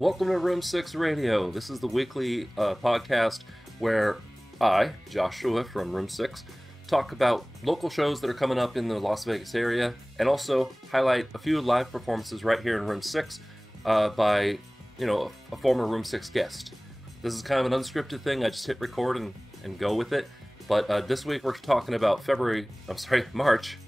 Welcome to Room 6 Radio. This is the weekly uh, podcast where I, Joshua from Room 6, talk about local shows that are coming up in the Las Vegas area and also highlight a few live performances right here in Room 6 uh, by, you know, a, a former Room 6 guest. This is kind of an unscripted thing. I just hit record and, and go with it. But uh, this week we're talking about February, I'm sorry, March,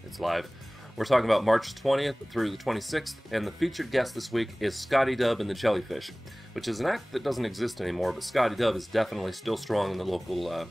it's live. We're talking about March 20th through the 26th, and the featured guest this week is Scotty Dub and the Jellyfish, which is an act that doesn't exist anymore, but Scotty Dub is definitely still strong in the local uh,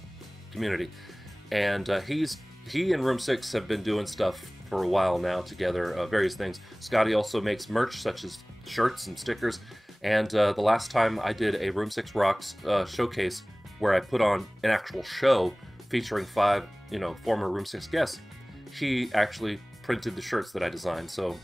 community. And uh, he's he and Room 6 have been doing stuff for a while now together, uh, various things. Scotty also makes merch such as shirts and stickers, and uh, the last time I did a Room 6 Rocks uh, showcase where I put on an actual show featuring five, you know, former Room 6 guests, he actually printed the shirts that I designed. So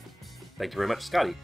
thank you very much, Scotty.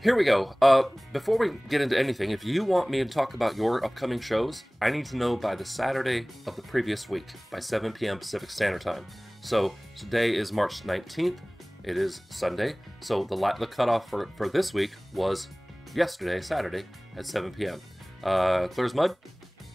Here we go. Uh, before we get into anything, if you want me to talk about your upcoming shows, I need to know by the Saturday of the previous week by 7 p.m. Pacific Standard Time. So today is March 19th. It is Sunday. So the, the cutoff for, for this week was yesterday, Saturday, at 7 p.m. Uh, clear as mud?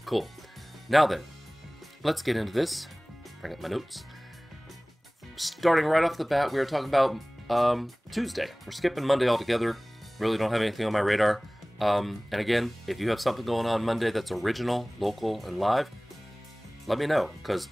Cool. Now then, let's get into this. Bring up my notes starting right off the bat, we are talking about um, Tuesday. We're skipping Monday altogether. Really don't have anything on my radar. Um, and again, if you have something going on Monday that's original, local, and live, let me know because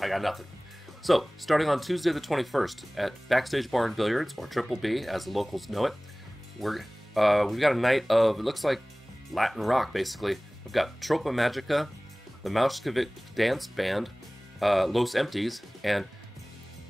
I got nothing. So, starting on Tuesday the 21st at Backstage Bar and Billiards, or Triple B as the locals know it, we're uh, we've got a night of it looks like Latin rock basically. We've got Tropa Magica, the Mauskovic Dance Band, uh, Los Empties, and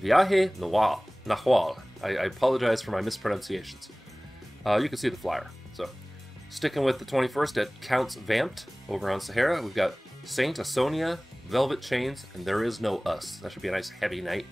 Viaje Noir. Nahual. I, I apologize for my mispronunciations. Uh, you can see the flyer. So, sticking with the 21st at Count's Vamp'd over on Sahara, we've got Saint Asonia, Velvet Chains, and There Is No Us. That should be a nice heavy night.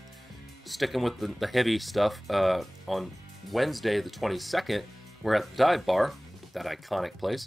Sticking with the, the heavy stuff, uh, on Wednesday the 22nd, we're at the Dive Bar, that iconic place.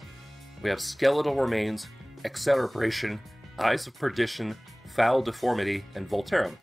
We have Skeletal Remains, Excelebration, Eyes of Perdition, Foul Deformity, and Voltarum.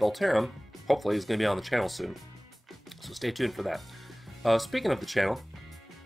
Voltarum hopefully is going to be on the channel soon. So stay tuned for that. Uh, speaking of the channel,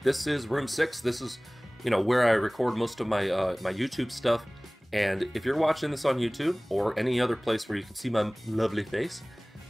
this is Room 6. This is, you know, where I record most of my, uh, my YouTube stuff. And if you're watching this on YouTube or any other place where you can see my lovely face,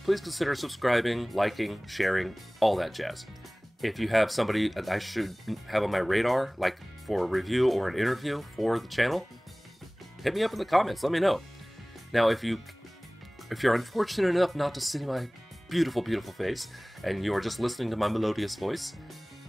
please consider subscribing, liking, sharing, all that jazz. If you have somebody I should have on my radar, like for a review or an interview for the channel, hit me up in the comments. Let me know. Now, if you if you're unfortunate enough not to see my beautiful, beautiful face, and you are just listening to my melodious voice,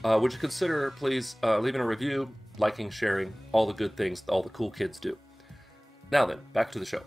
uh, would you consider, please, uh, leaving a review, liking, sharing, all the good things all the cool kids do. Now then, back to the show.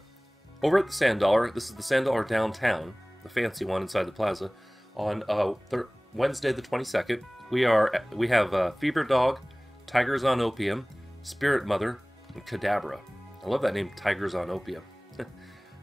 Over at the Sand Dollar, this is the Sand Dollar downtown, the fancy one inside the plaza, on uh, th- Wednesday the 22nd, we are we have uh, Fever Dog, Tigers on Opium, Spirit Mother, and Cadabra. I love that name, Tigers on Opium.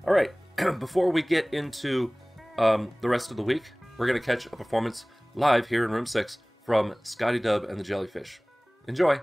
all right, before we get into um, the rest of the week, we're going to catch a performance live here in Room 6 from Scotty Dub and the Jellyfish. Enjoy!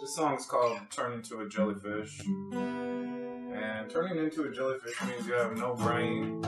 This song is called Turn Into a Jellyfish. And turning into a jellyfish means you have no brain,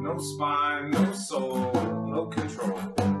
no spine, no soul, no control.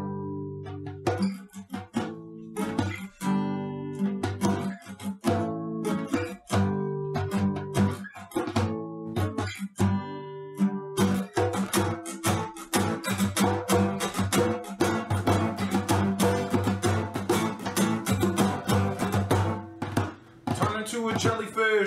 Jellyfish.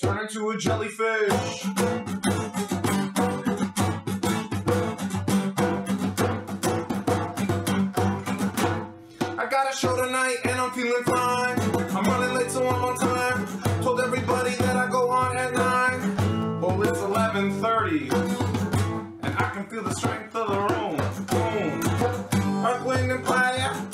Turn into a jellyfish.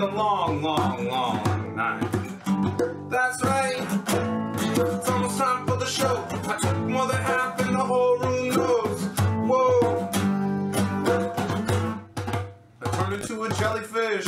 Long, long, long night. That's right. It's almost time for the show. I took more than half and the whole room knows. Whoa. I turned into a jellyfish.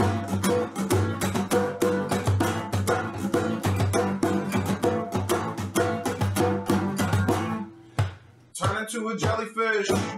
Turn into a jellyfish.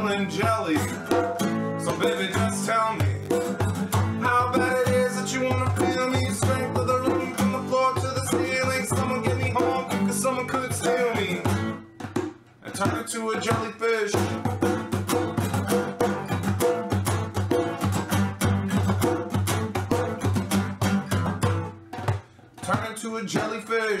Jellyfish.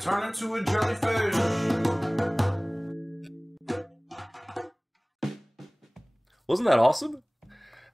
Turn into a jellyfish. Wasn't that awesome?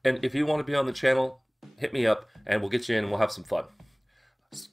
And if you want to be on the channel, hit me up and we'll get you in and we'll have some fun.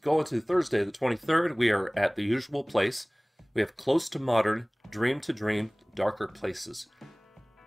Going to Thursday, the 23rd, we are at the usual place. We have Close to Modern, Dream to Dream, Darker Places.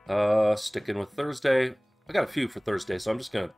Uh, sticking with Thursday. I got a few for Thursday, so I'm just going to,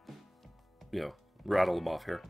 you know, rattle them off here.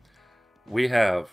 We have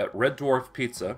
at Red Dwarf Pizza,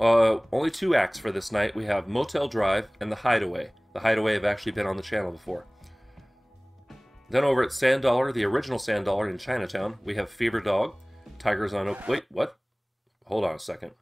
uh, only two acts for this night. We have Motel Drive and The Hideaway. The Hideaway have actually been on the channel before. Then over at Sand Dollar, the original Sand Dollar in Chinatown, we have Fever Dog, Tigers on Oak. Wait, what? Hold on a second.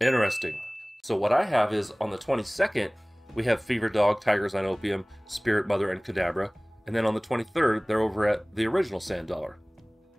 Interesting. So what I have is on the 22nd, we have Fever Dog, Tigers on Opium, Spirit Mother, and Cadabra. And then on the 23rd, they're over at the original Sand Dollar.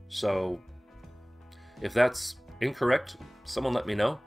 So if that's incorrect, someone let me know.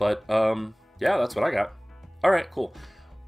But um, yeah, that's what I got. All right, cool.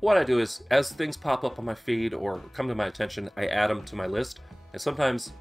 What I do is, as things pop up on my feed or come to my attention, I add them to my list. And sometimes,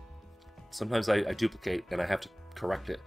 sometimes I, I duplicate and I have to correct it.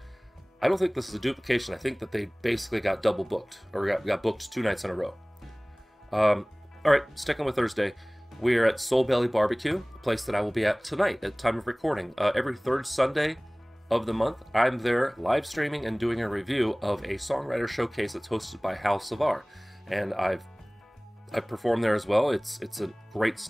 I don't think this is a duplication. I think that they basically got double booked or got, got booked two nights in a row. Um, all right, sticking with Thursday, we are at Soul Belly Barbecue, a place that I will be at tonight at time of recording. Uh, every third Sunday of the month, I'm there live streaming and doing a review of a songwriter showcase that's hosted by Hal Savar, and I've I've performed there as well. It's it's a great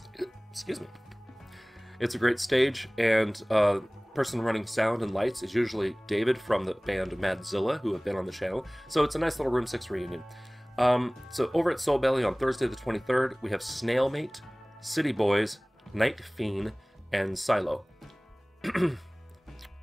excuse me. It's a great stage, and uh, person running sound and lights is usually David from the band Madzilla, who have been on the channel. So it's a nice little Room Six reunion. Um, so over at Soul Belly on Thursday the 23rd, we have Snailmate, City Boys, Night Fiend, and Silo.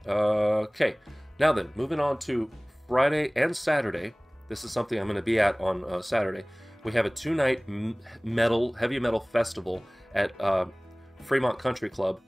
okay, now then, moving on to Friday and Saturday. This is something I'm going to be at on uh, Saturday. We have a two-night metal, heavy metal festival at uh, Fremont Country Club,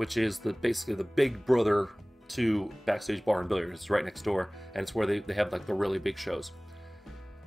which is the basically the big brother to Backstage Bar and Billiards. It's right next door, and it's where they, they have like the really big shows.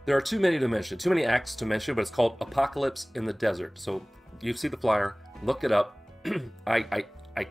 There are too many to mention, too many acts to mention, but it's called Apocalypse in the Desert. So you see the flyer, look it up. I, I, I,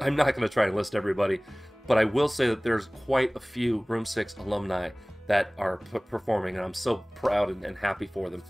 I'm not going to try and list everybody, but I will say that there's quite a few Room 6 alumni that are performing, and I'm so proud and, and happy for them.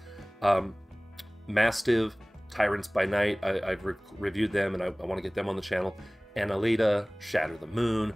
Um, Mastiff, Tyrants by Night, I, I've re- reviewed them, and I, I want to get them on the channel. Annalita, Shatter the Moon,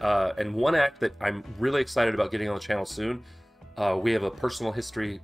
uh, and one act that I'm really excited about getting on the channel soon. Uh, we have a personal history.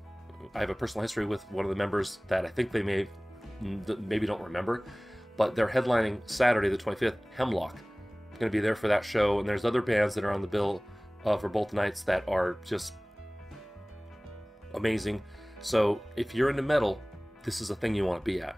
I have a personal history with one of the members that I think they may maybe don't remember, but they're headlining Saturday the 25th. Hemlock going to be there for that show, and there's other bands that are on the bill uh, for both nights that are just amazing. So if you're into metal, this is a thing you want to be at.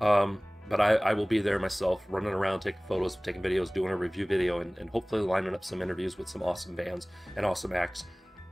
Um, but I, I, will be there myself, running around, taking photos, taking videos, doing a review video, and, and hopefully lining up some interviews with some awesome bands and awesome acts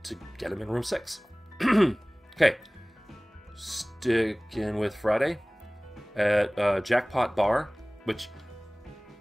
to get them in room six. okay, sticking with Friday at uh, Jackpot Bar, which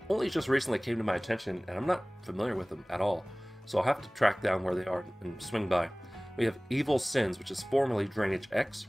only just recently came to my attention, and I'm not familiar with them at all. So I'll have to track down where they are and swing by. We have Evil Sins, which is formerly Drainage X,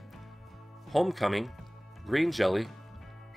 Homecoming, Green Jelly,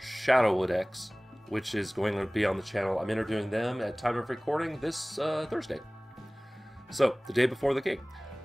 Shadowwood X, which is going to be on the channel. I'm interviewing them at time of recording this uh, Thursday. So, the day before the gig.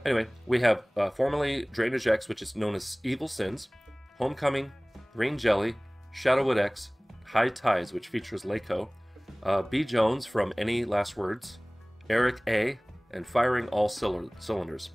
Anyway, we have uh, formerly Drainage X, which is known as Evil Sins, Homecoming, Green Jelly, Shadowwood X, High Tides, which features Lako, uh, B. Jones from Any Last Words, Eric A., and Firing All Cyl- Cylinders.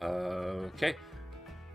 Uh, okay,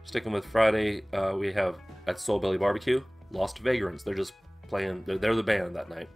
sticking with Friday, uh, we have at Soul Belly Barbecue, Lost Vagrants. They're just playing, they're, they're the band that night.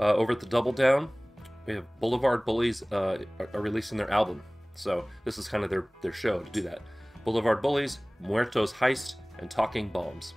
Uh, over at the Double Down, we have Boulevard Bullies uh, are, are releasing their album. So this is kind of their, their show to do that. Boulevard Bullies, Muertos Heist, and Talking Bombs.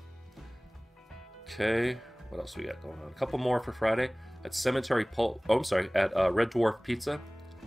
Okay, what else we got going on? A couple more for Friday. At Cemetery Pul- oh, I'm sorry, at uh, Red Dwarf Pizza,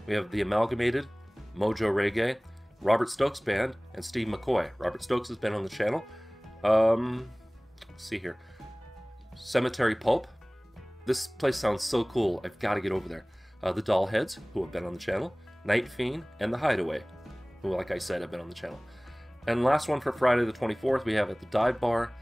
we have The Amalgamated, Mojo Reggae, Robert Stokes Band, and Steve McCoy. Robert Stokes has been on the channel. Um, see here. Cemetery Pulp. This place sounds so cool. I've got to get over there. Uh, the Dollheads, who have been on the channel. Night Fiend, and The Hideaway, who, like I said, have been on the channel. And last one for Friday the 24th, we have at the Dive Bar,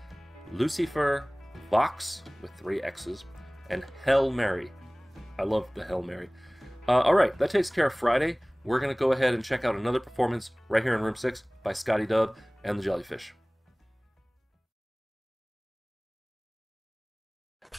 Lucifer, Vox, with three X's, and Hell Mary. I love the Hell Mary. Uh, all right, that takes care of Friday. We're going to go ahead and check out another performance right here in Room 6 by Scotty Dub and the Jellyfish.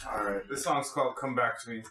Alright, this song's called Come Back to Me.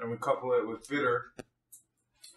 And we couple it with Bitter.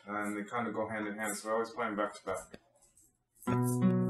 And they kind of go hand in hand, so we're always playing back to back.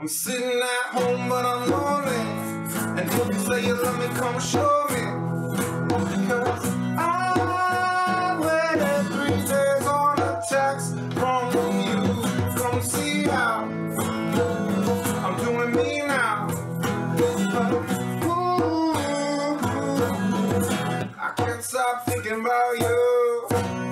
I'm sitting at home, but I'm lonely. And if you say you love me, come show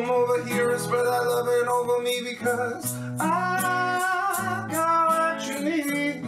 Come over here and spread that loving over me because I got what you need.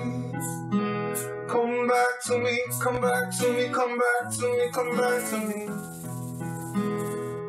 Come back to me, come back to me, come back to me, come back to me.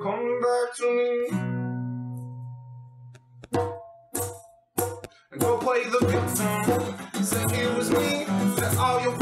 Come back to me. And go play the victim. Say it was me. That all your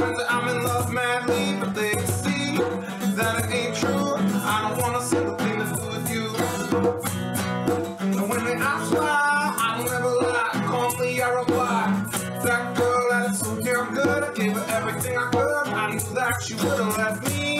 would've left me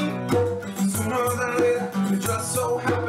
sooner than later. It just so happened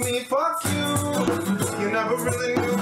me, fuck you. You never really knew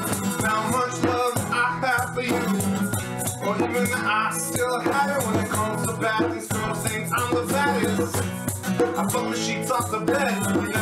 how much love I have for you. Or even that I still have it when it comes to bad things. Girls think I'm the baddest. I fuck the sheets off the bed.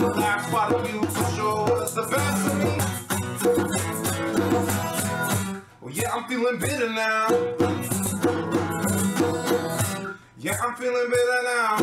Well, yeah, I'm feeling bitter now. Yeah, I'm feeling bitter now.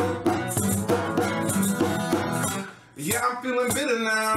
Yeah, I'm feeling bitter now.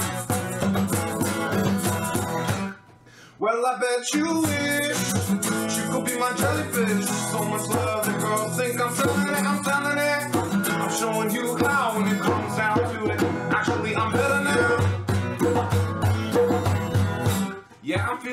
Well, I bet you wish you could be my jellyfish. So much love, the girls think I'm selling it. I'm selling it. I'm showing you how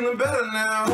feeling better now.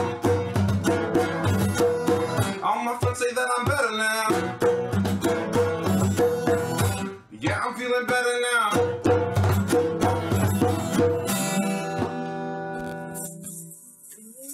All my friends say that I'm better now. Yeah, I'm feeling better now.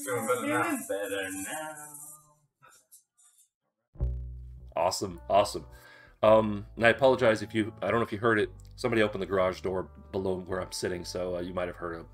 Feeling better now. better now. Awesome, awesome. Um, and I apologize if you, I don't know if you heard it. Somebody opened the garage door below where I'm sitting, so uh, you might have heard a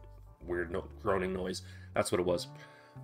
weird no- groaning noise. That's what it was.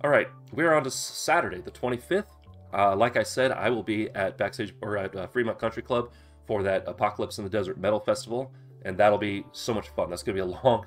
All right, we're on to Saturday, the 25th. Uh, like I said, I will be at backstage or at uh, Fremont Country Club for that Apocalypse in the Desert Metal Festival, and that'll be so much fun. That's gonna be a long,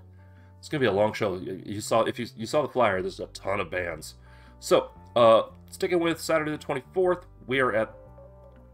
it's gonna be a long show. You, you saw if you you saw the flyer, there's a ton of bands. So, uh, sticking with Saturday the 24th, we are at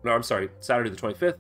no, I'm sorry, Saturday the 25th.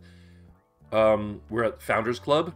Um, we're at Founders Club.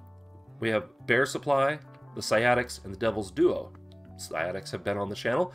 We have Bear Supply, the Sciatics, and the Devil's Duo. Sciatics have been on the channel,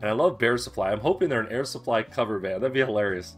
and I love Bear Supply. I'm hoping they're an Air Supply cover band. That'd be hilarious.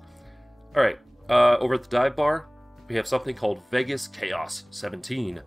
All right, uh, over at the dive bar, we have something called Vegas Chaos 17.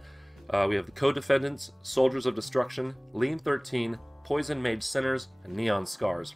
Uh, we have the Co-Defendants, Soldiers of Destruction, Lean 13, Poison Made Sinners, and Neon Scars.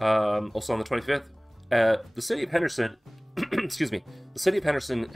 Um, also on the 25th, uh, the city of Henderson, excuse me, the city of Henderson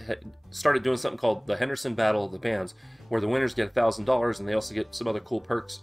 started doing something called the Henderson Battle of the Bands, where the winners get $1,000 and they also get some other cool perks.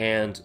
And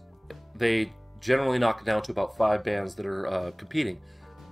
they generally knock it down to about five bands that are uh, competing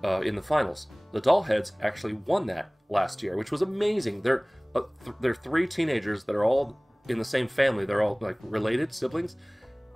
uh, in the finals. The Dollheads actually won that last year, which was amazing. They're uh, th- they're three teenagers that are all in the same family. They're all like related siblings,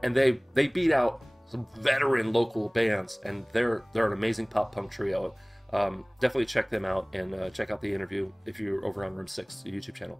and they they beat out some veteran local bands, and they're they're an amazing pop punk trio. Um, definitely check them out and uh, check out the interview if you're over on Room Six, YouTube channel.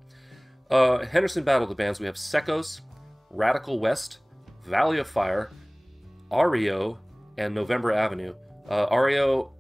Uh, Henderson Battle the Bands. We have Secos, Radical West, Valley of Fire, Ario, and November Avenue. Uh, REO,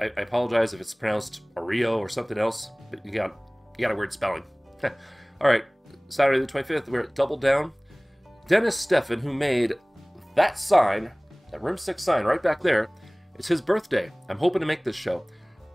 I, I apologize if it's pronounced Ario or something else, but you got you got a weird spelling. All right, Saturday the 25th, we're at Double Down. Dennis Steffen, who made that sign, that Room Six sign right back there, it's his birthday. I'm hoping to make this show.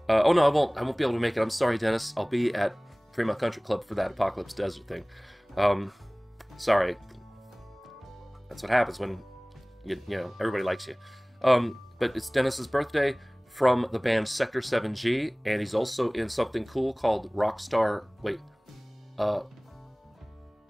Uh, oh no, I won't. I won't be able to make it. I'm sorry, Dennis. I'll be at Fremont Country Club for that Apocalypse Desert thing. Um, sorry. That's what happens when you, you know everybody likes you. Um, but it's Dennis's birthday from the band Sector 7G, and he's also in something cool called Rockstar. Wait, uh,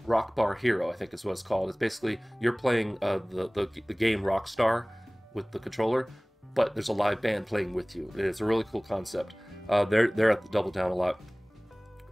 Rock Bar Hero, I think is what it's called. It's basically you're playing uh, the, the the game Rockstar with the controller, but there's a live band playing with you. It's a really cool concept. Uh, they're they're at the Double Down a lot.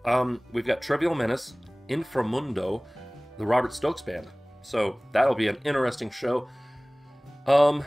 Um, we've got Trivial Menace, Inframundo, the Robert Stokes band. So that'll be an interesting show. Um,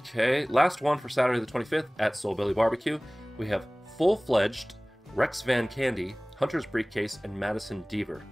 okay, last one for Saturday the 25th at Soul Belly Barbecue. We have Full Fledged, Rex Van Candy, Hunter's Briefcase, and Madison Deaver.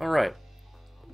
All right,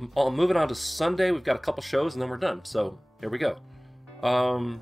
M- uh, moving on to Sunday, we've got a couple shows and then we're done. So here we go. Um,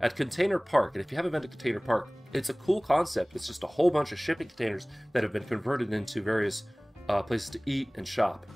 at Container Park, and if you haven't been to Container Park, it's a cool concept. It's just a whole bunch of shipping containers that have been converted into various uh, places to eat and shop.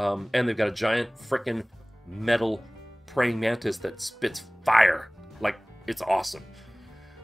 Um, and they've got a giant freaking metal praying mantis that spits fire. Like, it's awesome.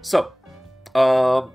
So, um,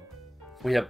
we have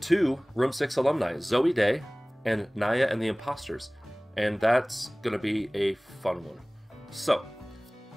two Room 6 alumni, Zoe Day and Naya and the Imposters. And that's going to be a fun one. So,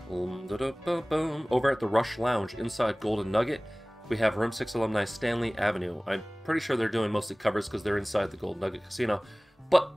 um, over at the Rush Lounge inside Golden Nugget, we have Room 6 alumni Stanley Avenue. I'm pretty sure they're doing mostly covers because they're inside the Golden Nugget Casino, but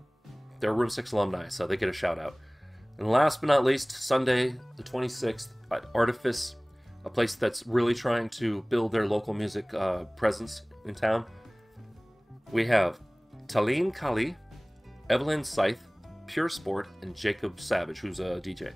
they're Room 6 alumni, so they get a shout out. And last but not least, Sunday, the 26th, at Artifice, a place that's really trying to build their local music uh, presence in town. We have Taline Kali, Evelyn Scythe, Pure Sport, and Jacob Savage, who's a DJ.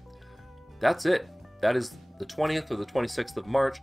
That's it. That is the 20th or the 26th of March.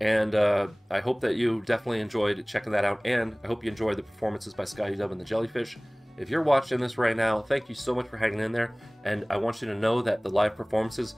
And uh, I hope that you definitely enjoyed checking that out. And I hope you enjoyed the performances by Scotty Dub and the Jellyfish. If you're watching this right now, thank you so much for hanging in there. And I want you to know that the live performances,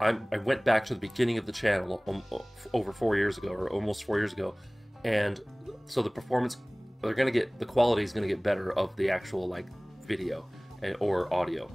I'm, I went back to the beginning of the channel um, over four years ago, or almost four years ago. And so the performance, they're going to get, the quality is going to get better of the actual like video and, or audio.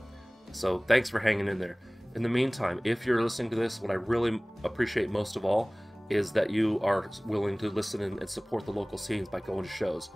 So thanks for hanging in there. In the meantime, if you're listening to this, what I really appreciate most of all is that you are willing to listen and, and support the local scenes by going to shows.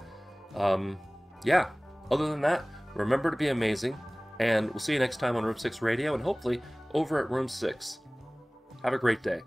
Um, yeah, other than that, remember to be amazing, and we'll see you next time on Room 6 Radio and hopefully over at Room 6. Have a great day.